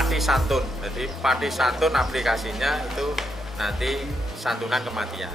Pati Santun. Jadi Pati Santun aplikasinya itu nanti santunan kematian.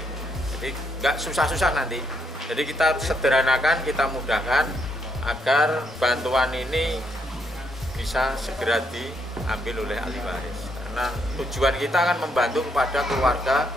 Jadi nggak susah-susah nanti. Jadi kita sederhanakan, kita mudahkan agar bantuan ini bisa segera diambil oleh ahli waris. Karena tujuan kita akan membantu kepada keluarga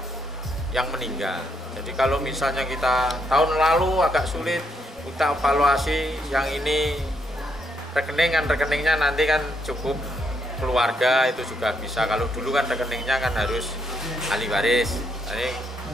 yang meninggal. Jadi kalau misalnya kita tahun lalu agak sulit, kita evaluasi yang ini rekening kan rekeningnya nanti kan cukup keluarga itu juga bisa. Kalau dulu kan rekeningnya kan harus ahli waris. Ini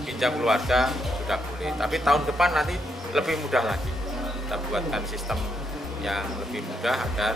pinjam keluarga sudah boleh. Tapi tahun depan nanti lebih mudah lagi. Kita buatkan sistem yang lebih mudah agar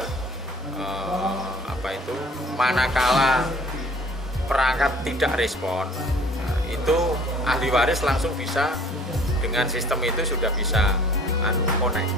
eh, apa itu manakala perangkat tidak respon nah, itu ahli waris langsung bisa dengan sistem itu sudah bisa anu, connect.